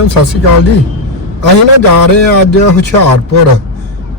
ਨੂੰ ਸਤਿ ਸ਼੍ਰੀ ਅਕਾਲ ਜੀ। ਅਸੀਂ ਨਾ ਜਾ ਰਹੇ ਆ ਅੱਜ ਹੁਸ਼ਿਆਰਪੁਰ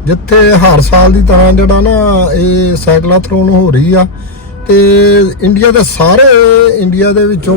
ਜਿੱਥੇ ਹਰ ਸਾਲ ਦੀ ਤਰ੍ਹਾਂ ਜਿਹੜਾ ਨਾ ਇਹ ਸਾਈਕਲਾਥਰੋਨ ਹੋ ਰਹੀ ਆ ਤੇ ਇੰਡੀਆ ਦੇ ਸਾਰੇ ਇੰਡੀਆ ਦੇ ਵਿੱਚੋਂ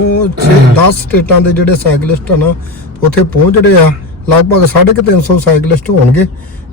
10 ਸਟੇਟਾਂ ਦੇ ਜਿਹੜੇ ਸਾਈਕਲਿਸਟ ਆ ਨਾ ਉੱਥੇ ਪਹੁੰਚ ਰਹੇ ਆ ਲਗਭਗ 350 ਸਾਈਕਲਿਸਟ ਹੋਣਗੇ।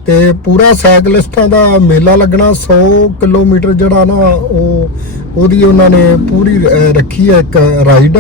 ਤੇ ਪੂਰਾ ਸਾਈਕਲਿਸਟਾਂ ਦਾ ਮੇਲਾ ਲੱਗਣਾ 100 ਕਿਲੋਮੀਟਰ ਜਿਹੜਾ ਨਾ ਉਹ ਉਹਦੀ ਉਹਨਾਂ ਨੇ ਪੂਰੀ ਰੱਖੀ ਹੈ ਇੱਕ ਰਾਈਡ।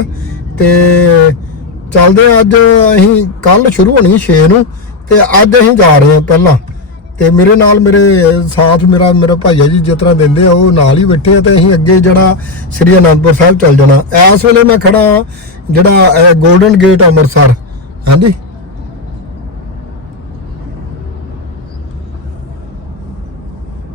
ਤੇ ਚੱਲਦੇ ਆ ਅੱਜ ਅਸੀਂ ਕੱਲ ਸ਼ੁਰੂ ਹੋਣੀ 6 ਨੂੰ ਤੇ ਅੱਜ ਅਸੀਂ ਜਾ ਰਹੇ ਹਾਂ ਪਹਿਲਾਂ। ਤੇ ਮੇਰੇ ਨਾਲ ਮੇਰੇ ਸਾਥ ਮੇਰਾ ਮੇਰਾ ਭਾਈਆ ਜੀ ਜਿਸ ਤਰ੍ਹਾਂ ਦਿੰਦੇ ਆ, ਉਹ ਨਾਲ ਹੀ ਬੈਠੇ ਆ ਤੇ ਅਸੀਂ ਅੱਗੇ ਜਿਹੜਾ ਸ੍ਰੀ ਅਨੰਦਪੁਰ ਸਾਹਿਬ ਚੱਲ ਜਾਣਾ। ਇਸ ਵੇਲੇ ਮੈਂ ਖੜਾ ਜਿਹੜਾ ਗੋਲਡਨ ਗੇਟ ਅੰਮ੍ਰਿਤਸਰ। ਹਾਂਜੀ।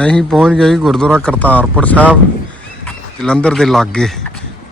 ਅਸੀਂ ਪਹੁੰਚ ਗਏ ਗੁਰਦੁਆਰਾ ਕਰਤਾਰਪੁਰ ਸਾਹਿਬ, ਜਲੰਧਰ ਦੇ ਲਾਗੇ।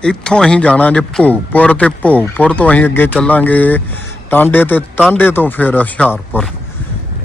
ਇੱਥੋਂ ਅਸੀਂ ਜਾਣਾ ਜੇ ਭੋਗਪੁਰ ਤੇ ਭੋਗਪੁਰ ਤੋਂ ਅਸੀਂ ਅੱਗੇ ਚੱਲਾਂਗੇ ਟਾਂਡੇ ਤੇ ਟਾਂਡੇ ਤੋਂ ਫਿਰ ਹੁਸ਼ਿਆਰਪੁਰ।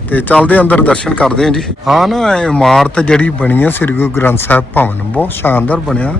ਤੇ ਚੱਲਦੇ ਅੰਦਰ ਦਰਸ਼ਨ ਕਰਦੇ ਹਾਂ ਜੀ। ਹਾਂ ਨਾ ਇਮਾਰਤ ਜਿਹੜੀ ਬਣੀ ਹੈ ਸ੍ਰੀ ਗੁਰੂ ਗ੍ਰੰਥ ਸਾਹਿਬ ਭਵਨ, ਬਹੁਤ ਸ਼ਾਨਦਾਰ ਬਣਿਆ।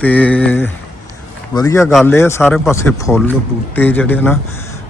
ਤੇ ਵਧੀਆ ਗੱਲ ਇਹ ਸਾਰੇ ਪਾਸੇ ਫੁੱਲ ਬੂਟੇ ਜਿਹੜੇ ਨਾ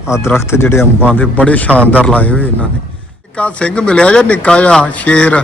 ਆ ਦਰਖਤ ਜਿਹੜੇ ਅੰਬਾਂ ਦੇ ਬੜੇ ਸ਼ਾਨਦਾਰ ਲਾਏ ਹੋਏ ਇਹਨਾਂ ਨੇ। ਨਿੱਕਾ ਸਿੰਘ ਮਿਲਿਆ ਜਾਂ ਨਿੱਕਾ ਜਿਹਾ ਸ਼ੇਰ?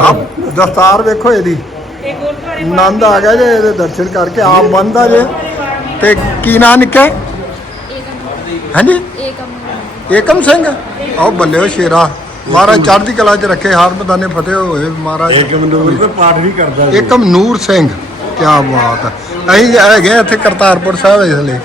ਆ ਦਸਤਾਰ ਵੇਖੋ ਇਹਦੀ। ਆਨੰਦ ਆ ਗਿਆ ਜੇ ਇਹਦੇ ਦਰਸ਼ਨ ਕਰਕੇ ਆਪ ਬੰਦਾ ਜੇ। ਤੇ ਕੀ ਨਾਂ ਨਿੱਕਾ ਹਾਂਜੀ? ਏਕਮ। ਸਿੰਘ? ਆਓ ਬੱਲੇ ਹੋ ਸ਼ੇਰਾ। ਮਹਾਰਾਜ ਚੜ੍ਹਦੀ ਕਲਾ 'ਚ ਰੱਖੇ ਹਰ ਬਦਾਨੇ ਫਤਿਹ ਹੋਏ ਮਹਾਰਾਜ। ਇੱਕ ਮਨੂਰ ਤੇ ਪਾਠ ਵੀ ਕਰਦਾ। ਏਕਮ ਨੂਰ ਸਿੰਘ ਕੀ ਬਾਤ ਹੈ। ਅਸੀਂ ਹੈਗੇ ਇੱਥੇ ਕਰਤਾਰਪੁਰ ਸਾਹਿਬ ਇਸ ਲਈ।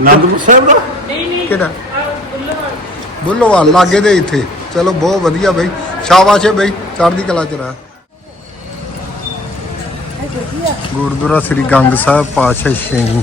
ਅਨੰਦਪੁਰ ਸਾਹਿਬ ਦਾ? ਕਿਹੜਾ? ਬੁੱਲੋਵਾਲ ਲਾਗੇ ਦੇ ਇੱਥੇ। ਚਲੋ, ਬਹੁਤ ਵਧੀਆ ਬਈ। ਸ਼ਾਬਾਸ਼ ਹੈ ਬਈ, ਚੜ੍ਹਦੀ ਕਲਾ ਚ ਰਹਿ। ਗੁਰਦੁਆਰਾ ਸ੍ਰੀ ਗੰਗ ਸਾਹਿਬ, ਪਾਤਸ਼ਾਹ ਸਿੰਘ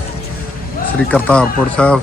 ਸ੍ਰੀ ਕਰਤਾਰਪੁਰ ਸਾਹਿਬ,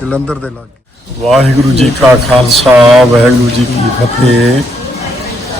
ਜਲੰਧਰ ਦੇ ਲਾਗੇ। ਵਾਹਿਗੁਰੂ ਜੀ ਕਾ ਖਾਲਸਾ, ਵਾਹਿਗੁਰੂ ਜੀ ਕੀ ਫਤਿਹ।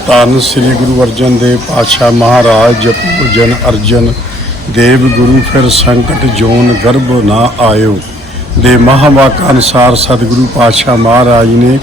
ਧੰਨ ਸ੍ਰੀ ਗੁਰੂ ਅਰਜਨ ਦੇਵ ਪਾਤਸ਼ਾਹ ਮਹਾਰਾਜ, ਜਪੋ ਜਨ ਅਰਜਨ। ਦੇਵ ਗੁਰੂ ਫਿਰ ਸੰਕਟ ਜੋਨ ਗਰਭ ਨਾ ਆਇਓ। ਦੇ ਮਹਾਵਾਕ ਅਨੁਸਾਰ ਸਤਿਗੁਰੂ ਪਾਤਸ਼ਾਹ ਮਹਾਰਾਜ ਨੇ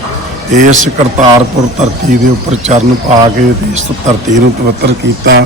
ਇਸ ਕਰਤਾਰਪੁਰ ਧਰਤੀ ਦੇ ਉੱਪਰ ਚਰਨ ਪਾ ਕੇ ਤੇ ਇਸ ਧਰਤੀ ਨੂੰ ਪਵਿੱਤਰ ਕੀਤਾ।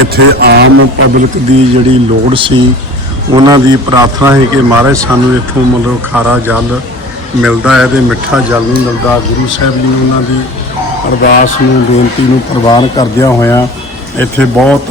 ਇੱਥੇ ਆਮ ਪਬਲਿਕ ਦੀ ਜਿਹੜੀ ਲੋੜ ਸੀ, ਉਹਨਾਂ ਦੀ ਪ੍ਰਾਰਥਨਾ ਹੈ ਕਿ ਮਹਾਰਾਜ ਸਾਨੂੰ ਇੱਥੋਂ ਮਤਲਬ ਖਾਰਾ ਜਲ ਮਿਲਦਾ ਹੈ ਤੇ ਮਿੱਠਾ ਜਲ ਨਹੀਂ ਮਿਲਦਾ। ਗੁਰੂ ਸਾਹਿਬ ਜੀ ਨੇ ਉਹਨਾਂ ਦੀ ਅਰਦਾਸ ਨੂੰ, ਬੇਨਤੀ ਨੂੰ ਪ੍ਰਵਾਨ ਕਰਦਿਆਂ ਹੋਇਆਂ ਇੱਥੇ ਬਹੁਤ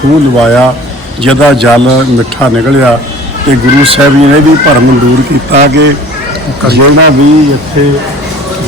ਖੂਹ ਲਵਾਇਆ, ਜਿਹਦਾ ਜਲ ਮਿੱਠਾ ਨਿਕਲਿਆ ਤੇ ਗੁਰੂ ਸਾਹਿਬ ਜੀ ਨੇ ਵੀ ਭਰਮ ਦੂਰ ਕੀਤਾ ਕਿ ਜਿਹੜਾ ਵੀ ਇੱਥੇ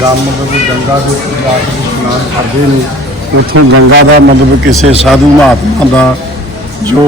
ਗੰਮ ਮਤਲਬ ਗੰਗਾ ਦੇ ਉੱਤੇ ਜਾ ਕੇ ਇਸ਼ਨਾਨ ਕਰਦੇ ਨੇ, ਉੱਥੋਂ ਗੰਗਾ ਦਾ ਮਤਲਬ ਕਿਸੇ ਸਾਧੂ ਮਹਾਤਮਾ ਦਾ ਜੋ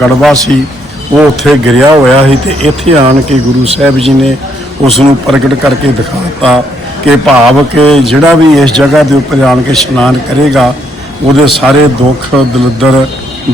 ਗੜਵਾ ਸੀ, ਉਹ ਉੱਥੇ ਗਿਰਿਆ ਹੋਇਆ ਸੀ ਤੇ ਇੱਥੇ ਆਣ ਕੇ ਗੁਰੂ ਸਾਹਿਬ ਜੀ ਨੇ ਉਸ ਨੂੰ ਪ੍ਰਗਟ ਕਰਕੇ ਦਿਖਾਤਾ ਕਿ ਭਾਵ ਕਿ ਜਿਹੜਾ ਵੀ ਇਸ ਜਗ੍ਹਾ ਦੇ ਉੱਪਰ ਆਣ ਕੇ ਇਸ਼ਨਾਨ ਕਰੇਗਾ, ਉਹਦੇ ਸਾਰੇ ਦੁੱਖ ਦਲਿੱਦਰ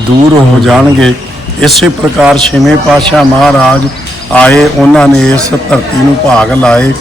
ਦੂਰ ਹੋ ਜਾਣਗੇ। ਇਸੇ ਪ੍ਰਕਾਰ ਛੇਵੇਂ ਪਾਤਸ਼ਾਹ ਮਹਾਰਾਜ ਆਏ, ਉਹਨਾਂ ਨੇ ਇਸ ਧਰਤੀ ਨੂੰ ਭਾਗ ਲਾਏ।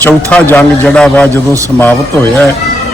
ਚੌਥਾ ਜੰਗ ਜਿਹੜਾ ਵਾ ਜਦੋਂ ਸਮਾਪਤ ਹੋਇਆ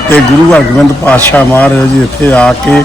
ਤੇ ਗੁਰੂ ਹਰਗੋਬਿੰਦ ਪਾਤਸ਼ਾਹ ਮਹਾਰਾਜ ਜੀ ਇੱਥੇ ਆ ਕੇ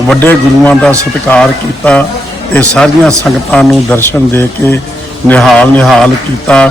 ਵੱਡੇ ਗੁਰੂਆਂ ਦਾ ਸਤਿਕਾਰ ਕੀਤਾ ਤੇ ਸਾਰੀਆਂ ਸੰਗਤਾਂ ਨੂੰ ਦਰਸ਼ਨ ਦੇ ਕੇ ਨਿਹਾਲ ਨਿਹਾਲ ਕੀਤਾ।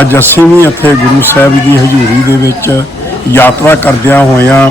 ਅੱਜ ਅਸੀਂ ਵੀ ਇੱਥੇ ਗੁਰੂ ਸਾਹਿਬ ਦੀ ਹਜ਼ੂਰੀ ਦੇ ਵਿੱਚ ਯਾਤਰਾ ਕਰਦਿਆਂ ਹੋਇਆਂ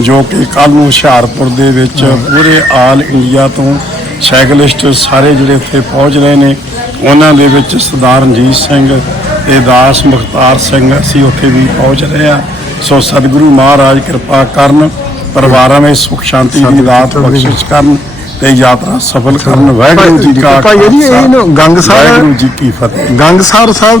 ਜੋ ਕਿ ਕੱਲ ਨੂੰ ਹੁਸ਼ਿਆਰਪੁਰ ਦੇ ਵਿੱਚ ਪੂਰੇ ਆਲ ਇੰਡੀਆ ਤੋਂ ਸਾਈਕਲਿਸਟ ਸਾਰੇ ਜਿਹੜੇ ਇੱਥੇ ਪਹੁੰਚ ਰਹੇ ਨੇ ਉਹਨਾਂ ਦੇ ਵਿੱਚ ਸਰਦਾਰ ਰਣਜੀਤ ਸਿੰਘ ਤੇ ਦਾਸ ਮੁਖਤਾਰ ਸਿੰਘ ਅਸੀਂ ਉੱਥੇ ਵੀ ਪਹੁੰਚ ਰਹੇ ਆ ਸੋ ਸਤਿਗੁਰੂ ਮਹਾਰਾਜ ਕਿਰਪਾ ਕਰਨ ਪਰਿਵਾਰਾਂ ਵਿੱਚ ਸੁਖ ਸ਼ਾਂਤੀ ਦੀ ਰਾਤ ਬਖਸ਼ਿਸ਼ ਕਰਨ ਤੇ ਯਾਤਰਾ ਸਫਲ ਕਰਨ। ਵਾਹਿਗੁਰੂ ਜੀ ਕਾ ਭਾਈ ਜੀ ਖਾਲਸਾ, ਇਹਨੂੰ ਗੰਗਸਰ ਵਾਹਿਗੁਰੂ ਜੀ ਕੀ ਫਤਿਹ। ਗੰਗਸਰ ਸਾਹਿਬ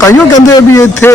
ਤਾਈਓ ਕਹਿੰਦੇ ਆ ਵੀ ਇੱਥੇ।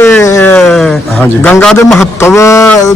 ਗੰਗਾ ਦੇ ਮਹੱਤਵ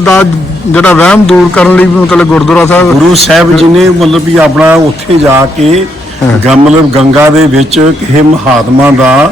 ਦਾ ਜਿਹੜਾ ਵਹਿਮ ਦੂਰ ਕਰਨ ਲਈ ਮਤਲਬ ਗੁਰਦੁਆਰਾ ਸਾਹਿਬ ਗੁਰੂ ਸਾਹਿਬ ਜੀ ਨੇ ਮਤਲਬ ਵੀ ਆਪਣਾ ਉੱਥੇ ਜਾ ਕੇ ਮਤਲਬ ਗੰਗਾ ਦੇ ਵਿੱਚ ਕਿਸੇ ਮਹਾਤਮਾ ਦਾ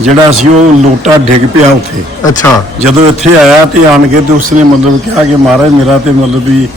ਜਿਹੜਾ ਸੀ ਉਹ ਲੋਟਾ ਡਿੱਗ ਪਿਆ ਉੱਥੇ। ਅੱਛਾ। ਜਦੋਂ ਇੱਥੇ ਆਇਆ ਤੇ ਆਣ ਕੇ ਤੇ ਉਸਨੇ ਮਤਲਬ ਕਿਹਾ ਕਿ ਮਹਾਰਾਜ ਮੇਰਾ ਤੇ ਮਤਲਬ ਵੀ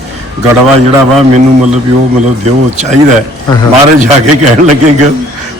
ਗੜਵਾ ਜਿਹੜਾ ਵਾ ਮੈਨੂੰ ਮਤਲਬ ਵੀ ਉਹ ਮਤਲਬ ਦਿਓ ਚਾਹੀਦਾ ਹੈ। ਮਹਾਰਾਜ ਜਾ ਕੇ ਕਹਿਣ ਲੱਗੇ ਕਿ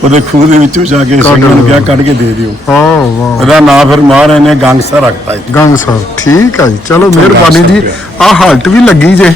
ਉਹਦੇ ਖੂਹ ਦੇ ਵਿੱਚੋਂ ਜਾ ਕੇ ਨੂੰ ਕਿਹਾ ਕੱਢ ਕੇ ਦੇ ਦਿਓ। ਓ ਵਾਹ। ਉਹਦਾ ਨਾਂ ਫਿਰ ਮਹਾਰਾਜ ਨੇ ਗੰਗਸਰ ਰੱਖਤਾ ਇੱਥੇ। ਗੰਗਸਰ ਠੀਕ ਆ ਜੀ। ਚਲੋ ਮਿਹਰਬਾਨੀ ਜੀ। ਆ ਹਾਲਟ ਵੀ ਲੱਗੀ ਜੇ।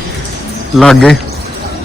ਲਾਗੇ।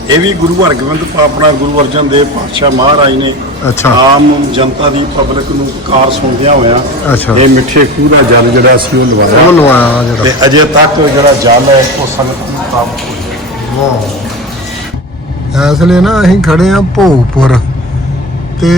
ਇਹ ਵੀ ਗੁਰੂ ਹਰਗੋਬਿੰਦ ਆਪਣਾ ਗੁਰੂ ਅਰਜਨ ਦੇਵ ਪਾਤਸ਼ਾਹ ਮਹਾਰਾਜ ਨੇ ਅੱਛਾ। ਆਮ ਜਨਤਾ ਦੀ ਪਬਲਿਕ ਨੂੰ ਪੁਕਾਰ ਸੁਣਦਿਆਂ ਹੋਇਆ ਅੱਛਾ। ਇਹ ਮਿੱਠੇ ਖੂਹ ਦਾ ਜਲ ਜਿਹੜਾ ਸੀ ਉਹ ਉਹ ਲਵਾਇਆ ਲਵਾਇਆ ਜਿਹੜਾ। ਤੇ ਅਜੇ ਤੱਕ ਜਿਹੜਾ ਜਲ ਹੈ ਉਹ ਸੰਗਤ ਨੂੰ ਪ੍ਰਾਪਤ ਹੋ ਰਿਹਾ ਇਸ ਲਈ ਨਾ ਅਸੀਂ ਖੜੇ ਆ ਭੋਗਪੁਰ। ਤੇ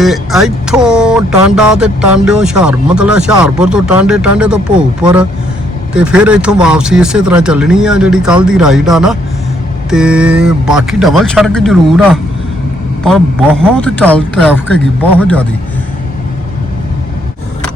ਇੱਥੋਂ ਟਾਂਡਾ ਤੇ ਟਾਂਡਿਓ ਹੁਸ਼ਿਆਰ ਮਤਲਬ ਹੁਸ਼ਿਆਰਪੁਰ ਤੋਂ ਟਾਂਡੇ ਟਾਂਡੇ ਤੋਂ ਭੋਗਪੁਰ। ਤੇ ਫਿਰ ਇੱਥੋਂ ਵਾਪਸੀ ਇਸੇ ਤਰ੍ਹਾਂ ਚੱਲਣੀ ਆ ਜਿਹੜੀ ਕੱਲ ਦੀ ਰਾਈਡ ਆ ਨਾ। ਤੇ ਬਾਕੀ ਡਬਲ ਸੜਕ ਜ਼ਰੂਰ ਆ, ਪਰ ਬਹੁਤ ਚੱਲ ਟ੍ਰੈਫਿਕ ਹੈਗੀ, ਬਹੁਤ ਜ਼ਿਆਦੀ।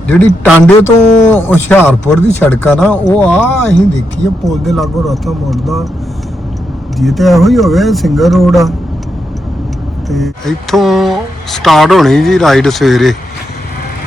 ਜਿਹੜੀ ਟਾਂਡੇ ਤੋਂ ਹੁਸ਼ਿਆਰਪੁਰ ਦੀ ਸੜਕ ਆ ਨਾ, ਉਹ ਆ, ਅਸੀਂ ਦੇਖੀ ਆ, ਪੁਲ ਦੇ ਲਾਗੋਂ ਰਸਤਾ ਮੁੜਦਾ। ਜੇ ਤੇ ਇਹੋ ਹੀ ਹੋਵੇ ਸਿੰਗਲ ਰੋਡ ਆ। ਤੇ ਇੱਥੋਂ ਸਟਾਰਟ ਹੋਣੀ ਜੀ ਰਾਈਡ ਸਵੇਰੇ,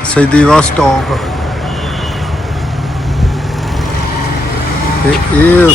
ਸਜਦੀਵਾ ਸਟਾਪ ਤੇ ਇਹ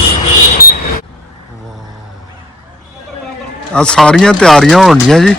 ਆ ਸਾਰੀਆਂ ਤਿਆਰੀਆਂ ਹੋਣੀਆਂ ਜੀ।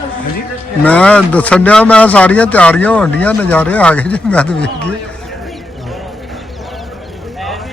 ਮੈਂ ਦੱਸਣ ਡਿਆ, ਮੈਂ ਸਾਰੀਆਂ ਤਿਆਰੀਆਂ ਹੋਣੀਆਂ ਨਜ਼ਾਰੇ ਆ ਗਏ ਜੀ, ਮੈਂ ਤਾਂ ਵੇਖ ਕੇ।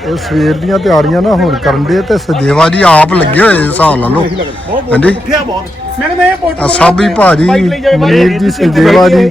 ਇਹ ਸਵੇਰ ਦੀਆਂ ਤਿਆਰੀਆਂ ਨਾ ਹੁਣ ਕਰਨ ਦੇ, ਤੇ ਸਦੇਵਾ ਜੀ ਆਪ ਲੱਗੇ ਹੋਏ ਹਿਸਾਬ ਲਾ ਲਓ ਹਾਂਜੀ? ਆ ਸਾਬੀ ਭਾਜੀ, ਮਨੀਰ ਜੀ ਸਦੇਵਾ ਜੀ,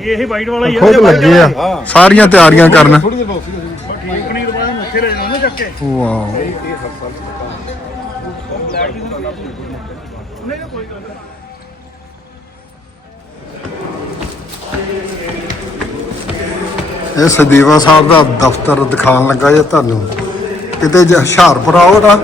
ਖੁਦ ਲੱਗੇ ਆ। ਸਾਰੀਆਂ ਤਿਆਰੀਆਂ ਕਰਨ। ਪਨੀਰ ਬਾਅਦ ਨੂੰ ਉੱਥੇ ਇਹ ਸਦੀਵਾ ਸਾਹਿਬ ਦਾ ਦਫ਼ਤਰ ਦਿਖਾਉਣ ਲੱਗਾ ਜੇ ਤੁਹਾਨੂੰ। ਕਿਤੇ ਜੇ ਹੁਸ਼ਿਆਰਪੁਰ ਆਓ ਨਾ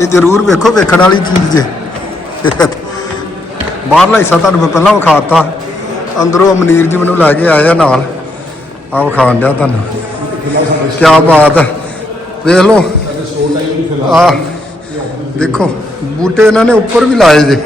ਇਹ ਜ਼ਰੂਰ ਵੇਖੋ, ਵੇਖਣ ਵਾਲੀ ਚੀਜ਼ ਜੇ। ਬਾਹਰਲਾ ਹਿੱਸਾ ਤੁਹਾਨੂੰ ਮੈਂ ਪਹਿਲਾਂ ਵਿਖਾਤਾ। ਅੰਦਰੋਂ ਮਨੀਰ ਜੀ ਮੈਨੂੰ ਲੈ ਕੇ ਆਇਆ ਨਾਲ। ਆ ਵਿਖਾਣ ਡਿਆ ਤੁਹਾਨੂੰ। ਕੀ ਬਾਤ ਹੈ। ਵੇਖ ਲਓ। ਆ ਦੇਖੋ, ਬੂਟੇ ਇਹਨਾਂ ਨੇ ਉੱਪਰ ਵੀ ਲਾਏ ਜੇ।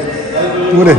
ਪੂਰੇ।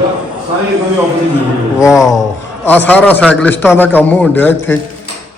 ਵਾਓ। ਆ ਸਾਰਾ ਸਾਈਕਲਿਸਟਾਂ ਦਾ ਕੰਮ ਹੋਣ ਡਿਆ ਇੱਥੇ।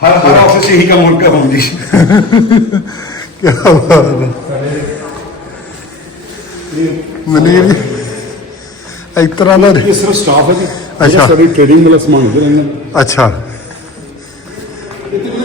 ਹਰ ਹਰ ਆਫਿਸ ਇਹੀ ਕੰਮ ਹੁਣ ਹੁੰਦੀ ਕੀ ਬਾਤ ਹੈ। ਮਨੀਰ ਜੀ ਇਸ ਤਰ੍ਹਾਂ ਦਾ ਇਹ ਸਿਰਫ ਸਟਾਫ ਹੈ ਜੀ। ਅੱਛਾ। ਸਾਡੀ ਟ੍ਰੇਡਿੰਗ ਵਾਲਾ ਸਮਾਨ ਦੇ। ਰਹਿਣਾ ਅੱਛਾ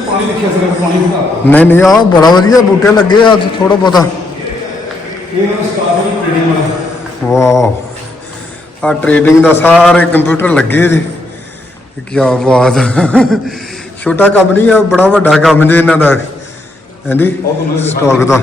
ਪਾਣੀ ਰੱਖਿਆ ਸੀਗਾ ਪਾਣੀ ਦਾ ਨਹੀਂ ਨਹੀਂ ਆ ਬੜਾ ਵਧੀਆ ਬੂਟੇ ਲੱਗੇ ਆ ਥੋੜਾ ਬਹੁਤਾ। ਇਹ ਸਟਾਫ ਹੈ ਟ੍ਰੇਡਿੰਗ ਵਾਲਾ। ਵਾਓ। ਆ ਟ੍ਰੇਡਿੰਗ ਦਾ ਸਾਰੇ ਕੰਪਿਊਟਰ ਲੱਗੇ ਜੀ। ਕੀ ਬਾਤ। ਛੋਟਾ ਕੰਮ ਨਹੀਂ ਆ, ਬੜਾ ਵੱਡਾ ਕੰਮ ਜੀ ਇਹਨਾਂ ਦਾ। ਹਾਂਜੀ? ਸਟਾਕ ਦਾ।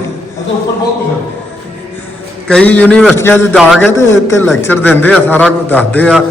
ਕਈ ਯੂਨੀਵਰਸਿਟੀਆਂ 'ਚ ਜਾ ਕੇ ਤੇ ਇੱਥੇ ਲੈਕਚਰ ਦਿੰਦੇ ਆ, ਸਾਰਾ ਕੁਝ ਦੱਸਦੇ ਆ,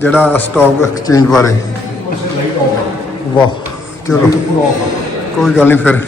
ਜਿਹੜਾ ਸਟਾਕ ਐਕਸਚੇਂਜ ਬਾਰੇ। ਵਾਹ, ਚਲੋ, ਕੋਈ ਗੱਲ ਨਹੀਂ ਫਿਰ।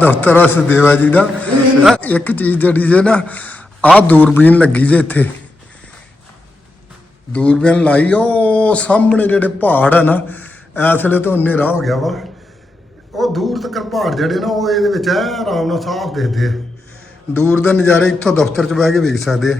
ਦਫ਼ਤਰ ਆ ਸਦੇਵਾ ਜੀ ਦਾ। ਇੱਕ ਚੀਜ਼ ਜਿਹੜੀ ਜੇ ਨਾ ਆ ਦੂਰਬੀਨ ਲੱਗੀ ਜੇ ਇੱਥੇ। ਦੂਰਬੀਨ ਲਾਈ, ਉਹ ਸਾਹਮਣੇ ਜਿਹੜੇ ਪਹਾੜ ਆ ਨਾ, ਇਸ ਵੇਲੇ ਤੋਂ ਹਨੇਰਾ ਹੋ ਗਿਆ ਵਾ। ਉਹ ਦੂਰ ਤੱਕ ਪਹਾੜ ਜਿਹੜੇ ਨਾ, ਉਹ ਇਹਦੇ ਵਿੱਚ ਐ ਆਰਾਮ ਨਾਲ ਸਾਫ਼ ਦਿਖਦੇ ਆ। ਦੂਰ ਦੇ ਨਜ਼ਾਰੇ ਇੱਥੋਂ ਦਫ਼ਤਰ 'ਚ ਬਹਿ ਕੇ ਵੇਖ ਸਕਦੇ ਆ।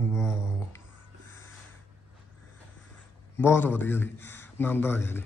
ਵਾਓ। ਬਹੁਤ ਵਧੀਆ ਜੀ। ਆਨੰਦ ਆ ਗਿਆ ਜੀ।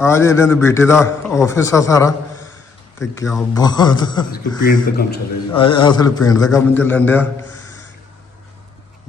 ਆ ਜੇ ਇਹਨਾਂ ਦੇ ਬੇਟੇ ਦਾ ਆਫਿਸ ਆ ਸਾਰਾ। ਤੇ ਕੀ ਬਾਤ। ਕਿ ਪੇਂਟ ਦਾ ਕੰਮ ਚੱਲ ਰਿਹਾ ਜੀ। ਆ- ਅਸਲ ਪੇਂਟ ਦਾ ਕੰਮ ਚੱਲਣ ਡਿਆ।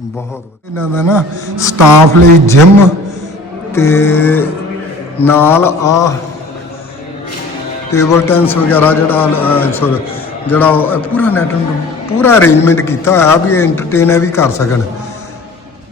ਬਹੁਤ ਵਧੀਆ। ਇਹਨਾਂ ਦਾ ਨਾ ਸਟਾਫ ਲਈ ਜਿਮ ਤੇ ਨਾਲ ਆ ਟੇਬਲ ਟੈਨਿਸ ਵਗੈਰਾ ਜਿਹੜਾ ਅਹ, sorry, ਜਿਹੜਾ ਉਹ, ਪੂਰਾ ਨੈਟ ਪੂਰਾ ਅਰੇਂਜਮੈਂਟ ਕੀਤਾ ਹੋਇਆ ਵੀ ਐਂਟਰਟੇਨ ਵੀ ਕਰ ਸਕਣ।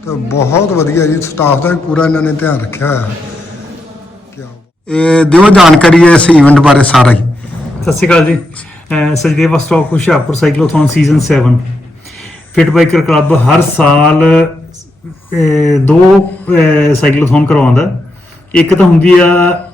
ਤੇ ਬਹੁਤ ਵਧੀਆ ਜੀ ਸਟਾਫ ਦਾ ਵੀ ਪੂਰਾ ਇਹਨਾਂ ਨੇ ਧਿਆਨ ਰੱਖਿਆ ਹੋਇਆ। ਕੀ ਇਹ ਦਿਓ ਜਾਣਕਾਰੀ ਇਸ ਇਵੈਂਟ ਬਾਰੇ ਸਾਰਾ ਹੀ। Sat Sri Akal ji. Sajdev stock Hoshiarpur cyclothon season 7 fit biker club ਹਰ ਸਾਲ ਦੋ ਸਾਈਕਲੋਥੋਨ ਕਰਵਾਉਂਦਾ। ਇੱਕ ਤਾਂ ਹੁੰਦੀ ਆ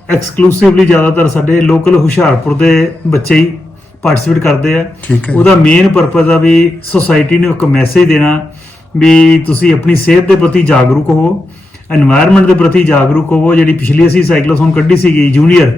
ਐਕਸਕਲੂਸਿਵਲੀ ਜ਼ਿਆਦਾਤਰ ਸਾਡੇ ਲੋਕਲ ਹੁਸ਼ਿਆਰਪੁਰ ਦੇ ਬੱਚੇ ਹੀ ਪਾਰਟਿਸਿਪੇਟ ਕਰਦੇ ਆ। ਉਹਦਾ ਮੇਨ ਪਰਪਸ ਆ ਵੀ ਸੋਸਾਇਟੀ ਨੂੰ ਇੱਕ ਮੈਸੇਜ ਦੇਣਾ ਵੀ ਤੁਸੀਂ ਆਪਣੀ ਸਿਹਤ ਦੇ ਪ੍ਰਤੀ ਜਾਗਰੂਕ ਹੋ এনवायरमेंट ਦੇ ਪ੍ਰਤੀ ਜਾਗਰੂਕ ਹੋਵੋ। ਜਿਹੜੀ ਪਿਛਲੀ ਅਸੀਂ ਸਾਈਕਲੋਥੋਨ ਕੱਢੀ ਸੀਗੀ ਜੂਨੀਅਰ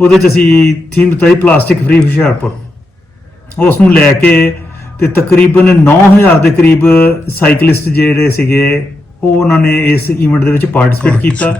ਉਹਦੇ ਚ ਅਸੀਂ ਥੀਮ ਦਿੱਤਾ ਸੀ ਪਲਾਸਟਿਕ ਫ੍ਰੀ ਹੁਸ਼ਿਆਰਪੁਰ। ਉਸ ਨੂੰ ਲੈ ਕੇ ਤੇ ਤਕਰੀਬਨ 9000 ਦੇ ਕਰੀਬ ਸਾਈਕਲਿਸਟ ਜਿਹੜੇ ਸੀਗੇ ਉਹ ਉਹਨਾਂ ਨੇ ਇਸ ਇਵੈਂਟ ਦੇ ਵਿੱਚ ਪਾਰਟਿਸਿਪੇਟ ਕੀਤਾ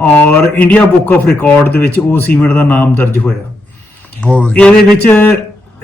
ਔਰ ਇੰਡੀਆ ਬੁੱਕ ਆਫ ਰਿਕਾਰਡ ਦੇ ਵਿੱਚ ਉਸ ਇਵੈਂਟ ਦਾ ਨਾਮ ਦਰਜ ਹੋਇਆ। ਇਹਦੇ ਵਿੱਚ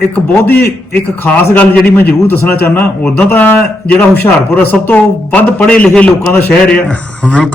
ਇੱਕ ਬਹੁਤ ਹੀ ਇੱਕ ਖਾਸ ਗੱਲ ਜਿਹੜੀ ਮੈਂ ਜ਼ਰੂਰ ਦੱਸਣਾ ਚਾਹਨਾ ਉਦਾਂ ਤਾਂ ਜਿਹੜਾ ਹੁਸ਼ਿਆਰਪੁਰ ਆ ਸਭ ਤੋਂ ਵੱਧ ਪੜ੍ਹੇ ਲਿਖੇ ਲੋਕਾਂ ਦਾ ਸ਼ਹਿਰ ਆ।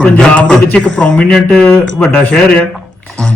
ਪੰਜਾਬ ਦੇ ਵਿੱਚ ਇੱਕ ਪ੍ਰੋਮੀਨੈਂਟ ਵੱਡਾ ਸ਼ਹਿਰ ਆ।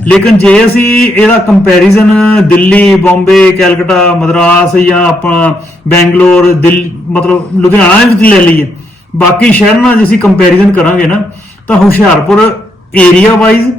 ਲੇਕਿਨ ਜੇ ਅਸੀਂ ਇਹਦਾ ਕੰਪੈਰੀਜ਼ਨ ਦਿੱਲੀ ਬੰਬੇ ਕੈਲਕਟਾ ਮਦਰਾਸ ਜਾਂ ਆਪਣਾ ਬੈਂਗਲੌਰ ਦਿੱਲੀ ਮਤਲਬ ਲੁਧਿਆਣਾ ਵਿੱਚ ਲੈ ਲਈਏ ਬਾਕੀ ਸ਼ਹਿਰਾਂ ਨਾਲ ਜੇ ਅਸੀਂ ਕੰਪੈਰੀਜ਼ਨ ਕਰਾਂਗੇ ਨਾ ਤਾਂ ਹੁਸ਼ਿਆਰਪੁਰ ਏਰੀਆ ਵਾਈਜ਼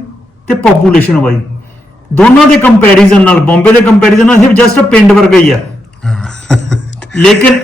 ਤੇ ਪੋਪੂਲੇਸ਼ਨ ਵਾਈਜ਼ ਦੋਨਾਂ ਦੇ ਕੰਪੈਰੀਜ਼ਨ ਨਾਲ ਬੰਬੇ ਦੇ ਕੰਪੈਰੀਜ਼ਨ ਨਾਲ ਸਿਰਫ ਜਸਟ ਪਿੰਡ ਵਰਗਾ ਹੀ ਆ। ਲੇਕਿਨ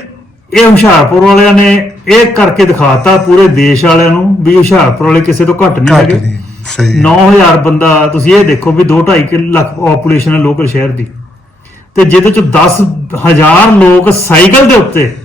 ਇਹ ਹੁਸ਼ਿਆਰਪੁਰ ਵਾਲਿਆਂ ਨੇ ਇਹ ਕਰਕੇ ਦਿਖਾਤਾ ਪੂਰੇ ਦੇਸ਼ ਵਾਲਿਆਂ ਨੂੰ ਵੀ ਹੁਸ਼ਿਆਰਪੁਰ ਵਾਲੇ ਕਿਸੇ ਤੋਂ ਘੱਟ ਨਹੀਂ ਹੈਗੇ। ਸਹੀ 9000 ਬੰਦਾ ਤੁਸੀਂ ਇਹ ਦੇਖੋ ਵੀ 2.5 ਲੱਖ ਪੋਪੂਲੇਸ਼ਨ ਹੈ ਲੋਕਲ ਸ਼ਹਿਰ ਦੀ। ਤੇ ਜਿਹਦੇ ਚ 10000 ਲੋਕ ਸਾਈਕਲ ਦੇ ਉੱਤੇ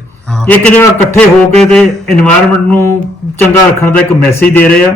ਇੱਕ ਜਗ੍ਹਾ ਇਕੱਠੇ ਹੋ ਕੇ ਤੇ এনवायरमेंट ਨੂੰ ਚੰਗਾ ਰੱਖਣ ਦਾ ਇੱਕ ਮੈਸੇਜ ਦੇ ਰਹੇ ਆ।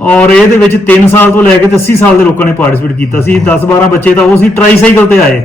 ਔਰ ਇਹਦੇ ਵਿੱਚ 3 ਸਾਲ ਤੋਂ ਲੈ ਕੇ ਤੇ 80 ਸਾਲ ਦੇ ਲੋਕਾਂ ਨੇ ਪਾਰਟਿਸਿਪੇਟ ਕੀਤਾ ਸੀ। 10 12 ਬੱਚੇ ਤਾਂ ਉਹ ਸੀ ਟ੍ਰਾਈ ਸਾਈਕਲ ਤੇ ਆਏ।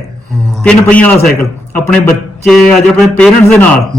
ਤਿੰਨ ਪਹੀਆਂ ਵਾਲਾ ਸਾਈਕਲ। ਆਪਣੇ ਬੱਚੇ ਅੱਜ ਆਪਣੇ ਪੇਰੈਂਟਸ ਦੇ ਨਾਲ।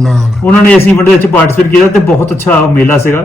ਉਹਨਾਂ ਨੇ ਇਸ ਇਵੈਂਟ ਵਿੱਚ ਪਾਰਟਿਸਿਪੇਟ ਕੀਤਾ ਤੇ ਬਹੁਤ ਅੱਛਾ ਮੇਲਾ ਸੀਗਾ।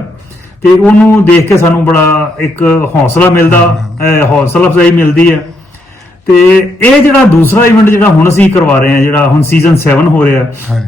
ਤੇ ਉਹਨੂੰ ਦੇਖ ਕੇ ਸਾਨੂੰ ਬੜਾ ਇੱਕ ਹੌਸਲਾ ਮਿਲਦਾ ਹੌਸਲਾ ਅਫਜ਼ਾਈ ਮਿਲਦੀ ਹੈ। ਤੇ ਇਹ ਜਿਹੜਾ ਦੂਸਰਾ ਇਵੈਂਟ ਜਿਹੜਾ ਹੁਣ ਅਸੀਂ ਕਰਵਾ ਰਹੇ ਹਾਂ ਜਿਹੜਾ ਹੁਣ ਸੀਜ਼ਨ 7 ਹੋ ਰਿਹਾ ਹਾਂ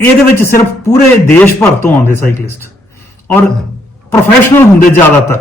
ਇਹਦੇ ਵਿੱਚ ਸਿਰਫ ਪੂਰੇ ਦੇਸ਼ ਭਰ ਤੋਂ ਆਉਂਦੇ ਸਾਈਕਲਿਸਟ ਔਰ ਪ੍ਰੋਫੈਸ਼ਨਲ ਹੁੰਦੇ ਜ਼ਿਆਦਾਤਰ।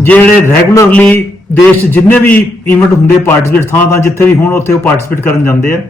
ਜਿਹੜੇ ਰੈਗੂਲਰਲੀ ਦੇਸ਼ ਜਿੰਨੇ ਵੀ ਇਵੈਂਟ ਹੁੰਦੇ ਪਾਰਟਿਸਿਪੇਟ ਥਾਂ ਥਾਂ ਜਿੱਥੇ ਵੀ ਹੁਣ ਉੱਥੇ ਉਹ ਪਾਰਟਿਸਿਪੇਟ ਕਰਨ ਜਾਂਦੇ ਆ।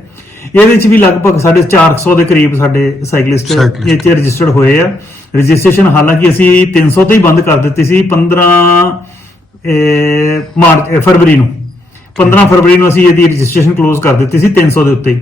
ਇਹਦੇ ਵਿੱਚ ਵੀ ਲਗਭਗ ਸਾਡੇ 400 ਦੇ ਕਰੀਬ ਸਾਡੇ ਸਾਈਕਲਿਸਟ 'ਚ ਰਜਿਸਟਰਡ ਹੋਏ ਆ। ਰਜਿਸਟ੍ਰੇਸ਼ਨ ਹਾਲਾਂਕਿ ਅਸੀਂ 300 ਤੇ ਹੀ ਬੰਦ ਕਰ ਦਿੱਤੀ ਸੀ 15 ਇਹ, ਮਾਰਚ ਫਰਵਰੀ ਨੂੰ। 15 ਫਰਵਰੀ ਨੂੰ ਅਸੀਂ ਇਹਦੀ ਰਜਿਸਟ੍ਰੇਸ਼ਨ ਕਲੋਜ਼ ਕਰ ਦਿੱਤੀ ਸੀ 300 ਦੇ ਉੱਤੇ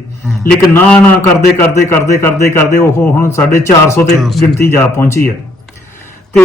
ਲੇਕਿਨ ਨਾ ਨਾ ਕਰਦੇ ਕਰਦੇ ਕਰਦੇ ਕਰਦੇ ਕਰਦੇ ਉਹ ਹੁਣ ਸਾਡੇ 400 ਤੇ ਗਿਣਤੀ ਜਾ ਪਹੁੰਚੀ ਹੈ। ਤੇ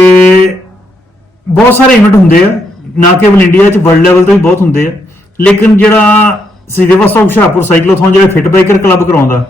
ਬਹੁਤ ਸਾਰੇ ਇਵੈਂਟ ਹੁੰਦੇ ਆ ਨਾ ਕੇਵਲ ਇੰਡੀਆ 'ਚ ਵਰਲਡ ਲੈਵਲ ਤੇ ਵੀ ਬਹੁਤ ਹੁੰਦੇ ਆ। ਲੇਕਿਨ ਜਿਹੜਾ ਸ੍ਰੀਦੇਵਸਤੋ ਹੁਸ਼ਿਆਰਪੁਰ ਸਾਈਕਲੋਥੌਨ ਜਿਹੜਾ ਫਿਟ ਬਾਈਕਰ ਕਲੱਬ ਕਰਾਉਂਦਾ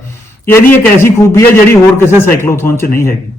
ਇਹਦੀ ਇੱਕ ਐਸੀ ਖੂਬੀ ਹੈ ਜਿਹੜੀ ਹੋਰ ਕਿਸੇ ਸਾਈਕਲੋਥੌਨ 'ਚ ਨਹੀਂ ਹੈਗੀ।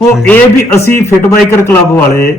ਉਹ ਇਹ ਵੀ ਅਸੀਂ ਫਿਟ ਬਾਈਕਰ ਕਲੱਬ ਵਾਲੇ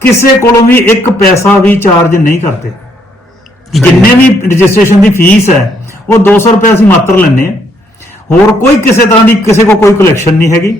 ਕਿਸੇ ਕੋਲੋਂ ਵੀ ਇੱਕ ਪੈਸਾ ਵੀ ਚਾਰਜ ਨਹੀਂ ਕਰਦੇ। ਜਿੰਨੇ ਵੀ ਰਜਿਸਟ੍ਰੇਸ਼ਨ ਦੀ ਫੀਸ ਹੈ ਉਹ 200 ਰੁਪਏ ਅਸੀਂ ਮਾਤਰ ਆ ਹੋਰ ਕੋਈ ਕਿਸੇ ਤਰ੍ਹਾਂ ਦੀ ਕਿਸੇ ਕੋ ਕੋਈ ਕਲੈਕਸ਼ਨ ਨਹੀਂ ਹੈਗੀ।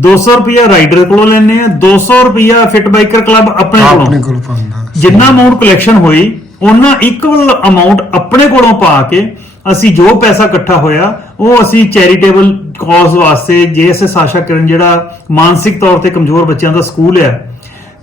200 ਰੁਪਿਆ ਰਾਈਡਰ ਕੋਲੋਂ ਲੈਂਦੇ ਆ 200 ਰੁਪਿਆ ਫਿਟ ਬਾਈਕਰ ਕਲੱਬ ਆਪਣੇ ਆਪਣੇ ਕੋਲੋਂ ਕੋਲ ਜਿੰਨਾ ਅਮਾਉਂਟ ਕਲੈਕਸ਼ਨ ਹੋਈ ਉਹਨਾਂ ਇਕੁਅਲ ਅਮਾਉਂਟ ਆਪਣੇ ਕੋਲੋਂ ਪਾ ਕੇ ਅਸੀਂ ਜੋ ਪੈਸਾ ਇਕੱਠਾ ਹੋਇਆ ਉਹ ਅਸੀਂ ਚੈਰੀਟੇਬਲ ਕਾਜ਼ ਵਾਸਤੇ ਜੇਐਸਐਸ ਆਸ਼ਾ ਕਿਰਨ ਜਿਹੜਾ ਮਾਨਸਿਕ ਤੌਰ ਤੇ ਕਮਜ਼ੋਰ ਬੱਚਿਆਂ ਦਾ ਸਕੂਲ ਹੈ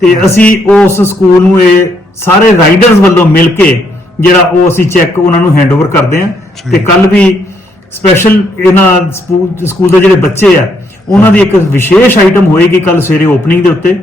ਤੇ ਅਸੀਂ ਉਸ ਸਕੂਲ ਨੂੰ ਇਹ ਸਾਰੇ ਰਾਈਡਰਸ ਵੱਲੋਂ ਮਿਲ ਕੇ ਜਿਹੜਾ ਉਹ ਅਸੀਂ ਚੈੱਕ ਉਹਨਾਂ ਨੂੰ ਹੈਂਡਓਵਰ ਕਰਦੇ ਹਾਂ। ਤੇ ਕੱਲ ਵੀ ਸਪੈਸ਼ਲ ਇਹਨਾਂ ਸਕੂਲ- ਸਕੂਲ ਦੇ ਜਿਹੜੇ ਬੱਚੇ ਆ ਉਹਨਾਂ ਦੀ ਇੱਕ ਵਿਸ਼ੇਸ਼ ਆਈਟਮ ਹੋਏਗੀ ਕੱਲ ਸਵੇਰੇ ਓਪਨਿੰਗ ਦੇ ਉੱਤੇ।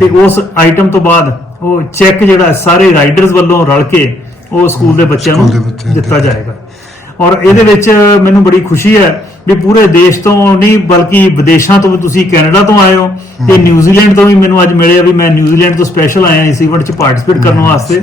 ਤੇ ਉਸ ਆਈਟਮ ਤੋਂ ਬਾਅਦ ਉਹ ਚੈੱਕ ਜਿਹੜਾ ਸਾਰੇ ਰਾਈਡਰਸ ਵੱਲੋਂ ਰਲ ਕੇ ਉਹ ਸਕੂਲ ਦੇ ਬੱਚਿਆਂ ਨੂੰ ਦਿੱਤਾ ਜਾਏਗਾ। ਔਰ ਇਹਦੇ ਵਿੱਚ ਮੈਨੂੰ ਬੜੀ ਖੁਸ਼ੀ ਹੈ ਵੀ ਪੂਰੇ ਦੇਸ਼ ਤੋਂ ਨਹੀਂ ਬਲਕਿ ਵਿਦੇਸ਼ਾਂ ਤੋਂ ਵੀ ਤੁਸੀਂ ਕੈਨੇਡਾ ਤੋਂ ਆਏ ਹੋ। ਤੇ ਨਿਊਜ਼ੀਲੈਂਡ ਤੋਂ ਵੀ ਮੈਨੂੰ ਅੱਜ ਮਿਲਿਆ ਵੀ ਮੈਂ ਨਿਊਜ਼ੀਲੈਂਡ ਤੋਂ ਸਪੈਸ਼ਲ ਆਇਆ ਇਸ ਇਵੈਂਟ 'ਚ ਪਾਰਟਿਸਿਪੇਟ ਕਰਨ ਵਾਸਤੇ।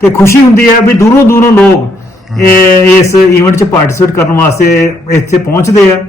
ਤੇ ਖੁਸ਼ੀ ਹੁੰਦੀ ਹੈ ਵੀ ਦੂਰੋਂ ਦੂਰੋਂ ਲੋਕ ਇਸ ਇਵੈਂਟ 'ਚ ਪਾਰਟਿਸਿਪੇਟ ਕਰਨ ਵਾਸਤੇ ਇੱਥੇ ਪਹੁੰਚਦੇ ਆ।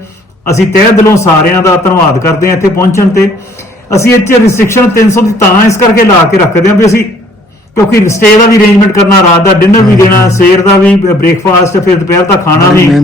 ਅਸੀਂ ਤਹਿ ਦਿਲੋਂ ਸਾਰਿਆਂ ਦਾ ਧੰਨਵਾਦ ਕਰਦੇ ਆ ਇੱਥੇ ਪਹੁੰਚਣ ਤੇ। ਅਸੀਂ ਇੱਥੇ ਰਿਸਟ੍ਰਿਕਸ਼ਨ 300 ਦੀ ਤਾਂ ਇਸ ਕਰਕੇ ਲਾ ਕੇ ਰੱਖਦੇ ਆ ਵੀ ਅਸੀਂ ਕਿਉਂਕਿ ਸਟੇ ਦਾ ਵੀ ਅਰੇਂਜਮੈਂਟ ਕਰਨਾ ਰਾਤ ਦਾ ਡਿਨਰ ਵੀ ਦੇਣਾ ਸਵੇਰ ਦਾ ਵੀ ਬ੍ਰੇਕਫਾਸਟ ਫਿਰ ਦੁਪਹਿਰ ਦਾ ਖਾਣਾ ਵੀ। ਹੈ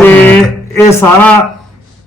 ਤੇ ਇਹ ਸਾਰਾ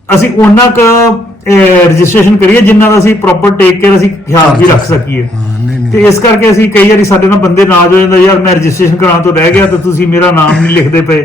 ਅਸੀਂ ਉਹਨਾਂ ਕ ਰਜਿਸਟ੍ਰੇਸ਼ਨ ਕਰੀਏ ਜਿੰਨਾ ਦਾ ਅਸੀਂ ਪ੍ਰੋਪਰ ਟੇਕ ਕੇਅਰ ਅਸੀਂ ਖਿਆਲ ਵੀ ਰੱਖ ਸਕੀਏ। ਹਾਂ ਤੇ ਇਸ ਕਰਕੇ ਅਸੀਂ ਕਈ ਵਾਰੀ ਸਾਡੇ ਨਾਲ ਬੰਦੇ ਨਾਰਾਜ਼ ਹੋ ਜਾਂਦੇ ਯਾਰ ਮੈਂ ਰਜਿਸਟ੍ਰੇਸ਼ਨ ਕਰਾਉਣ ਤੋਂ ਰਹਿ ਗਿਆ ਤੇ ਤੁਸੀਂ ਮੇਰਾ ਨਾਮ ਨਹੀਂ ਲਿਖਦੇ ਪਏ।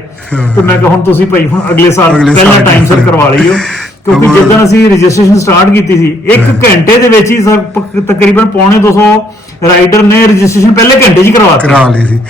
ਤੇ ਮੈਂ ਕਿਹਾ ਹੁਣ ਤੁਸੀਂ ਭਾਈ ਹੁਣ ਅਗਲੇ ਸਾਲ ਪਹਿਲਾਂ ਟਾਈਮ ਸਿਰ ਕਰਵਾ ਲਈਓ। ਕਿਉਂਕਿ। ਜਦੋਂ ਅਸੀਂ ਰਜਿਸਟ੍ਰੇਸ਼ਨ ਸਟਾਰਟ ਕੀਤੀ ਸੀ ਇੱਕ ਘੰਟੇ ਦੇ ਵਿੱਚ ਹੀ ਸਰ ਤਕਰੀਬਨ ਪੌਣੇ 200 ਰਾਈਡਰ ਨੇ ਰਜਿਸਟ੍ਰੇਸ਼ਨ ਪਹਿਲੇ ਘੰਟੇ 'ਚ ਹੀ ਕਰਵਾਤੀ ਕਰਾ ਲਈ ਸੀ।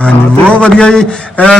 ਹਾਂਜੀ ਬਹੁਤ ਵਧੀਆ ਜੀ।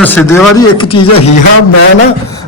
ਸਿੱਧੇਵਾ ਜੀ ਇੱਕ ਚੀਜ਼ ਹੈ ਆ ਮੈਂ ਨਾ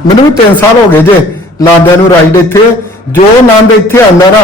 ਮੈਨੂੰ ਵੀ 3 ਸਾਲ ਹੋ ਗਏ ਜੇ ਲਾਂਡਿਆਂ ਨੂੰ ਰਾਈਡ ਇੱਥੇ। ਜੋ ਆਨੰਦ ਇੱਥੇ ਆਉਂਦਾ ਨਾ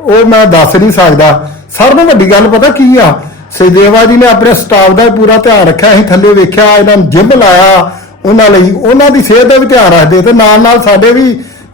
ਉਹ ਮੈਂ ਦੱਸ ਨਹੀਂ ਸਕਦਾ। ਸਭ ਤੋਂ ਵੱਡੀ ਗੱਲ ਪਤਾ ਕੀ ਆ? ਸਿੱਧੇਵਾ ਜੀ ਨੇ ਆਪਣੇ ਸਟਾਫ ਦਾ ਪੂਰਾ ਧਿਆਨ ਰੱਖਿਆ ਅਸੀਂ ਥੱਲੇ ਵੇਖਿਆ ਇਹਨਾਂ ਨੂੰ ਜਿਮ ਲਾਇਆ ਉਹਨਾਂ ਲਈ ਉਹਨਾਂ ਦੀ ਸਿਹਤ ਦਾ ਵੀ ਧਿਆਨ ਰੱਖਦੇ ਤੇ ਨਾਲ ਨਾਲ ਸਾਡੇ ਵੀ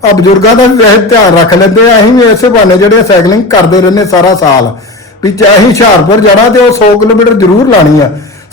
ਆ ਬਜ਼ੁਰਗਾਂ ਦਾ ਵੀ ਵੈਸੇ ਧਿਆਨ ਰੱਖ ਲੈਂਦੇ ਆ ਅਸੀਂ ਵੀ ਇਸੇ ਬਹਾਨੇ ਜਿਹੜੇ ਸਾਈਕਲਿੰਗ ਕਰਦੇ ਰਹਿੰਦੇ ਸਾਰਾ ਸਾਲ। ਵੀ ਚਾਹੇ ਹੁਸ਼ਿਆਰਪੁਰ ਜਾਣਾ ਤੇ ਉਹ 100 ਕਿਲੋਮੀਟਰ ਜ਼ਰੂਰ ਲਾਣੀ ਆ।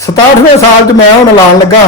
67ਵੇਂ ਸਾਲ 'ਚ ਮੈਂ ਹੁਣ ਲਾਣ ਲੱਗਾ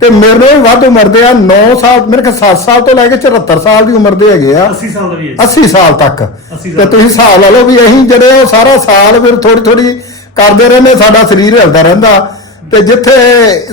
ਤੇ ਮੇਰੇ ਵੱਧ ਉਮਰ ਦੇ ਆ 9 ਸਾਲ ਮੇਰੇ ਖਿਆਲ 7 ਸਾਲ ਤੋਂ ਲੈ ਕੇ 74 ਸਾਲ ਦੀ ਉਮਰ ਦੇ ਹੈਗੇ ਆ। 80 ਸਾਲ ਦਾ ਵੀ ਹੈ। 80 ਸਾਲ ਤੱਕ। 80 ਤੇ। ਤੁਸੀਂ ਹਿਸਾਬ ਲਾ ਲਓ ਵੀ ਅਸੀਂ ਜਿਹੜੇ ਉਹ ਸਾਰਾ ਸਾਲ ਫਿਰ ਥੋੜੀ ਥੋੜੀ ਕਰਦੇ ਰਹਿੰਦੇ ਸਾਡਾ ਸਰੀਰ ਹਿਲਦਾ ਰਹਿੰਦਾ। ਤੇ ਜਿੱਥੇ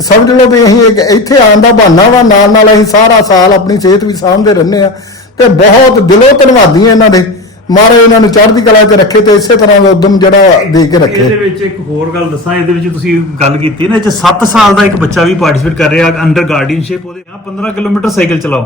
ਸਮਝ ਲਓ ਵੀ ਅਸੀਂ ਇੱਥੇ ਆਉਣ ਦਾ ਬਹਾਨਾ ਵਾ ਨਾਲ ਨਾਲ ਅਸੀਂ ਸਾਰਾ ਸਾਲ ਆਪਣੀ ਸਿਹਤ ਵੀ ਸਾਂਭਦੇ ਰਹਿੰਦੇ ਆ। ਤੇ ਬਹੁਤ ਦਿਲੋਂ ਧੰਨਵਾਦੀ ਆ ਇਹਨਾਂ ਦੇ। ਮਹਾਰਾਜ ਇਹਨਾਂ ਨੂੰ ਚੜ੍ਹਦੀ ਕਲਾ 'ਚ ਰੱਖੇ ਤੇ ਇਸੇ ਤਰ੍ਹਾਂ ਦਾ ਉਦਮ ਜਿਹੜਾ ਦੇ ਕੇ ਇਹਦੇ ਰੱਖੇ ਵਿੱਚ ਇੱਕ ਹੋਰ ਗੱਲ ਦੱਸਾਂ ਇਹਦੇ ਵਿੱਚ ਤੁਸੀਂ ਗੱਲ ਕੀਤੀ ਨਾ ਇਹ ਚ 7 ਸਾਲ ਦਾ ਇੱਕ ਬੱਚਾ ਵੀ ਪਾਰਟਿਸਿਪੇਟ ਕਰ ਰਿਹਾ ਅੰਡਰ ਗਾਰਡੀਅਨਸ਼ਿਪ ਉਹਦੇ। ਆ 15 ਕਿਲੋਮੀਟਰ ਸਾਈਕਲ ਚਲਾਓ।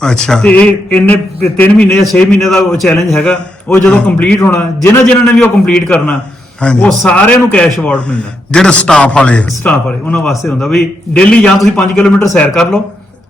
ਅੱਛਾ। ਤੇ ਇਹ ਇੰਨੇ 3 ਮਹੀਨੇ ਜਾਂ 6 ਮਹੀਨੇ ਦਾ ਉਹ ਚੈਲੰਜ ਹੈਗਾ ਉਹ ਜਦੋਂ ਕੰਪਲੀਟ ਹੋਣਾ ਜਿਨ੍ਹਾਂ ਜਿਨ੍ਹਾਂ ਨੇ ਵੀ ਉਹ ਕੰਪਲੀਟ ਕਰਨਾ ਹਾਂਜੀ। ਉਹ ਸਾਰਿਆਂ ਨੂੰ ਕੈਸ਼ ਅਵਾਰਡ ਮਿਲਦਾ ਜਿਹੜੇ ਸਟਾਫ ਵਾਲੇ ਆ। ਸਟਾਫ ਵਾਲੇ ਉਹਨਾਂ ਵਾਸਤੇ ਹੁੰਦਾ ਵੀ ਡੇਲੀ ਜਾਂ ਤੁਸੀਂ 5 ਕਿਲੋਮੀਟਰ ਸੈਰ ਕਰ ਲਓ।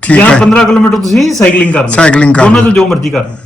ਠੀਕ ਜਾਂ ਹੈ। 15 ਕਿਲੋਮੀਟਰ ਤੁਸੀਂ ਸਾਈਕਲਿੰਗ ਕਰ ਲਓ ਸਾਈਕਲਿੰਗ ਕਰ ਦੋਨਾਂ। ਤੋਂ ਜੋ ਮਰਜ਼ੀ ਕਰ ਲਓ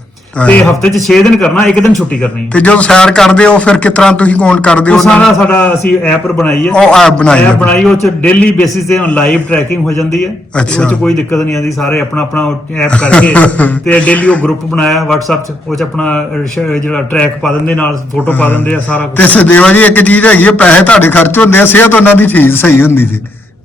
ਤੇ। ਹਫ਼ਤੇ 'ਚ 6 ਦਿਨ ਕਰਨਾ ਇੱਕ ਦਿਨ ਛੁੱਟੀ ਕਰਨੀ। ਹੈ ਤੇ ਜਦੋਂ ਸੈਰ ਕਰਦੇ ਹੋ ਫਿਰ ਕਿਸ ਤਰ੍ਹਾਂ ਤੁਸੀਂ ਕਾਊਂਟ ਕਰਦੇ ਹੋ ਉਹ ਸਾਰਾ ਸਾਡਾ ਅਸੀਂ ਐਪ ਬਣਾਈ ਹੈ। ਉਹ ਐਪ ਬਣਾਈ ਹੈ। ਐਪ ਬਣਾਈ ਉਹ ਚ ਡੇਲੀ ਬੇਸਿਸ ਤੇ ਲਾਈਵ ਟਰੈਕਿੰਗ ਹੋ ਜਾਂਦੀ ਹੈ। ਅੱਛਾ। ਉਹ ਚ ਕੋਈ ਦਿੱਕਤ ਨਹੀਂ ਆਉਂਦੀ ਸਾਰੇ ਆਪਣਾ ਆਪਣਾ ਐਪ ਕਰਕੇ ਤੇ ਡੇਲੀ ਉਹ ਗਰੁੱਪ ਬਣਾਇਆ WhatsApp ਚ। ਉਹ ਚ ਆਪਣਾ ਸ਼- ਜਿਹੜਾ ਟਰੈਕ ਪਾ ਦਿੰਦੇ ਨਾਲ ਫੋਟੋ ਪਾ ਦਿੰਦੇ ਆ ਸਾਰਾ ਕੁਝ ਤੇ ਸਦੇਵਾ ਜੀ ਇੱਕ ਚੀਜ਼ ਹੈਗੀ ਹੈ ਪੈਸੇ ਤੁਹਾਡੇ ਖਰਚ ਹੁੰਦੇ ਆ ਸਿਹਤ ਉਹਨਾਂ ਦੀ ਚੀਜ਼ ਸਹੀ ਹੁੰਦੀ ਜੀ।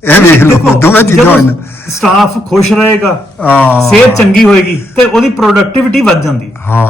ਇਹ ਵੇਖ ਲਓ ਦੋਵੇਂ ਚੀਜ਼ਾਂ ਹੋਣ ਸਟਾਫ ਖੁਸ਼ ਰਹੇਗਾ ਹਾਂ। ਸਿਹਤ ਚੰਗੀ ਹੋਏਗੀ ਤੇ ਉਹਦੀ ਪ੍ਰੋਡਕਟਿਵਿਟੀ ਵੱਧ ਜਾਂਦੀ ਹੈ।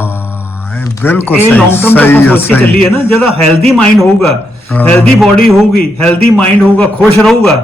ਇਹ ਬਿਲਕੁਲ ਇਹ ਸਹੀ ਲੌਂਗ ਟਰਮ ਸਹੀ ਤੋਂ ਹੈ, ਸੋਚ ਕੇ। ਚੱਲੀ ਹੈ ਨਾ ਜਿਹਦਾ ਹੈਲਦੀ ਮਾਈਂਡ ਹੋਊਗਾ। ਹੈਲਦੀ ਬਾਡੀ ਹੋਊਗੀ ਹੈਲਦੀ ਮਾਈਂਡ ਹੋਊਗਾ ਖੁਸ਼ ਰਹੂਗਾ।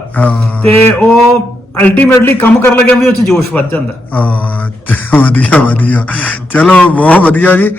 ਤੇ ਉਹ ਅਲਟੀਮੇਟਲੀ ਕੰਮ ਕਰਨ ਲੱਗਿਆ ਵੀ ਉਹ ਚ ਜੋਸ਼ ਵੱਧ ਜਾਂਦਾ। ਹਾਂ ਵਧੀਆ ਵਧੀਆ। ਚਲੋ ਬਹੁਤ ਵਧੀਆ ਜੀ।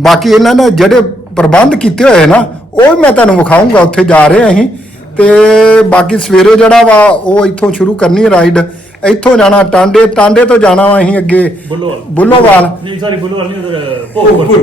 ਬਾਕੀ ਇਹਨਾਂ ਨੇ ਜਿਹੜੇ ਪ੍ਰਬੰਧ ਕੀਤੇ ਹੋਏ ਨਾ ਉਹ ਮੈਂ ਤੁਹਾਨੂੰ ਵਿਖਾਉਂਗਾ ਉੱਥੇ ਜਾ ਰਹੇ ਅਸੀਂ। ਤੇ ਬਾਕੀ ਸਵੇਰੇ ਜਿਹੜਾ ਵਾ ਉਹ ਇੱਥੋਂ ਸ਼ੁਰੂ ਕਰਨੀ ਹੈ ਰਾਈਡ ਇੱਥੋਂ ਜਾਣਾ ਟਾਂਡੇ ਟਾਂਡੇ ਤੋਂ ਜਾਣਾ ਵਾ ਅਸੀਂ ਅੱਗੇ। ਬੁੱਲੋਵਾਲ। ਬੁੱਲੋਵਾਲ। ਨਹੀਂ ਸਾਰੀ ਬੁੱਲੋਵਾਲ ਨਹੀਂ ਉਧਰ ਭੋਗਪੁਰ।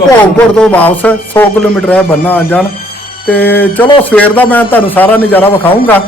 ਭੋਗਪੁਰ। ਤੋਂ ਵਾਪਸ 100 ਕਿਲੋਮੀਟਰ ਹੈ ਬੰਨਾ ਆ ਜਾਣ। ਤੇ ਚਲੋ ਸਵੇਰ ਦਾ ਮੈਂ ਤੁਹਾਨੂੰ ਸਾਰਾ ਨਜ਼ਾਰਾ ਵਿਖਾਉਂਗਾ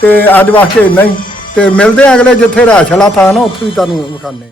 ਤੇ ਅੱਜ ਵਾਸਤੇ ਇੰਨਾ ਹੀ। ਤੇ ਮਿਲਦੇ ਆ ਅਗਲੇ ਜਿੱਥੇ ਰਾਸ਼ ਵਾਲਾ ਥਾਂ ਨਾ ਉੱਥੇ ਵੀ ਤੁਹਾਨੂੰ ਵਿਖਾਣੇ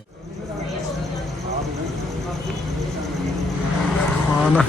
ਆ ਨਾ।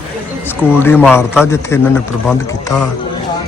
ਸਕੂਲ ਦੀ ਇਮਾਰਤ ਆ, ਜਿੱਥੇ ਇਹਨਾਂ ਨੇ ਪ੍ਰਬੰਧ ਕੀਤਾ।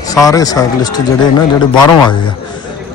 ਸਾਰੇ ਸਾਈਕਲਿਸਟ ਜਿਹੜੇ ਨਾ, ਜਿਹੜੇ ਬਾਹਰੋਂ ਆਏ ਆ,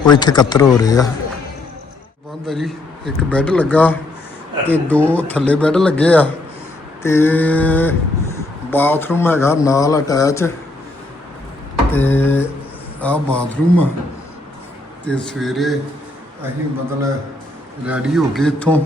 ਉਹ ਇੱਥੇ ਇਕੱਤਰ ਹੋ ਰਹੇ ਆ। ਬੰਦ ਆ ਜੀ, ਇੱਕ ਬੈੱਡ ਲੱਗਾ ਤੇ ਦੋ ਥੱਲੇ ਬੈੱਡ ਲੱਗੇ ਆ ਤੇ ਬਾਥਰੂਮ ਹੈਗਾ ਨਾਲ ਅਟੈਚ ਤੇ ਆਹ ਬਾਥਰੂਮ ਆ ਤੇ ਸਵੇਰੇ ਅਸੀਂ ਮਤਲਬ ਰੈਡੀ ਹੋ ਗਏ ਇੱਥੋਂ।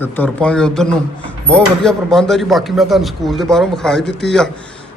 ਤੇ ਤੁਰ ਪਾਂਗੇ ਉਧਰ ਨੂੰ। ਬਹੁਤ ਵਧੀਆ ਪ੍ਰਬੰਧ ਹੈ ਜੀ। ਬਾਕੀ ਮੈਂ ਤੁਹਾਨੂੰ ਸਕੂਲ ਦੇ ਬਾਹਰੋਂ ਵਿਖਾਈ ਦਿੱਤੀ ਆ।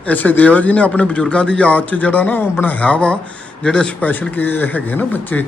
ਇਸੇ ਦੇਵ ਜੀ ਨੇ ਆਪਣੇ ਬਜ਼ੁਰਗਾਂ ਦੀ ਯਾਦ 'ਚ ਜਿਹੜਾ ਨਾ ਉਹ ਬਣਾਇਆ ਵਾ, ਜਿਹੜੇ ਸਪੈਸ਼ਲ ਕੇ ਹੈਗੇ ਨਾ ਬੱਚੇ,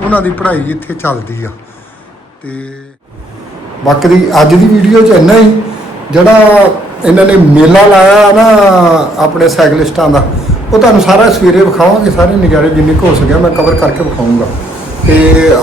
ਉਹਨਾਂ ਦੀ ਪੜ੍ਹਾਈ ਇੱਥੇ ਚੱਲਦੀ ਆ। ਤੇ ਬਾਕੀ ਦੀ ਅੱਜ ਦੀ ਵੀਡੀਓ 'ਚ ਇੰਨਾ ਹੀ। ਜਿਹੜਾ ਇਹਨਾਂ ਨੇ ਮੇਲਾ ਲਾਇਆ ਨਾ ਆਪਣੇ ਸਾਈਕਲਿਸਟਾਂ ਦਾ, ਉਹ ਤੁਹਾਨੂੰ ਸਾਰਾ ਸਵੇਰੇ ਵਿਖਾਵਾਂਗੇ। ਸਾਰੇ ਨਜ਼ਾਰੇ ਜਿੰਨੇ ਕੁ ਹੋ ਸਕਿਆ ਮੈਂ ਕਵਰ ਕਰਕੇ ਵਿਖਾਊਂਗਾ। ਤੇ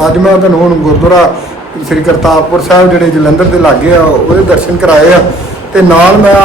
ਅੱਜ ਮੈਂ ਤੁਹਾਨੂੰ ਹੁਣ ਗੁਰਦੁਆਰਾ ਸ੍ਰੀ ਕਰਤਾਰਪੁਰ ਸਾਹਿਬ ਜਿਹੜੇ ਜਲੰਧਰ ਦੇ ਲਾਗੇ ਆ, ਉਹਦੇ ਦਰਸ਼ਨ ਕਰਾਏ ਆ। ਤੇ ਨਾਲ ਮੈਂ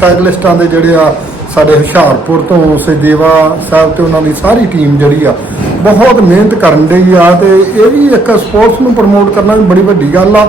ਸਾਈਕਲਿਸਟਾਂ ਦੇ ਜਿਹੜੇ ਆ, ਸਾਡੇ ਹੁਸ਼ਿਆਰਪੁਰ ਤੋਂ ਸੇਦੇਵਾ ਸਾਹਿਬ ਤੇ ਉਹਨਾਂ ਦੀ ਸਾਰੀ ਟੀਮ ਜਿਹੜੀ ਆ, ਬਹੁਤ ਮਿਹਨਤ ਕਰਨ ਡਈ ਆ ਤੇ ਇਹ ਵੀ ਇੱਕ ਸਪੋਰਟਸ ਨੂੰ ਪ੍ਰਮੋਟ ਕਰਨਾ ਵੀ ਬੜੀ ਵੱਡੀ ਗੱਲ ਆ।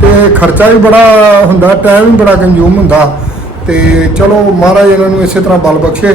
ਤੇ ਖਰਚਾ ਵੀ ਬੜਾ ਹੁੰਦਾ ਟਾਈਮ ਵੀ ਬੜਾ ਕੰਜ਼ੂਮ ਹੁੰਦਾ। ਤੇ ਚਲੋ ਮਹਾਰਾਜ ਇਹਨਾਂ ਨੂੰ ਇਸੇ ਤਰ੍ਹਾਂ ਬਲ ਬਖਸ਼ੇ।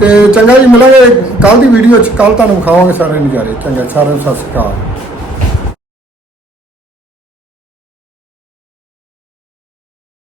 ਤੇ ਚੰਗਾ ਜੀ, ਮਿਲਾਂਗੇ ਕੱਲ ਦੀ ਵੀਡੀਓ ਚ ਕੱਲ ਤੁਹਾਨੂੰ ਵਿਖਾਵਾਂਗੇ ਸਾਰੇ ਨਜ਼ਾਰੇ। ਚੰਗਾ ਸਾਰਿਆਂ ਨੂੰ ਸਤਿ ਸ਼੍ਰੀ ਅਕਾਲ।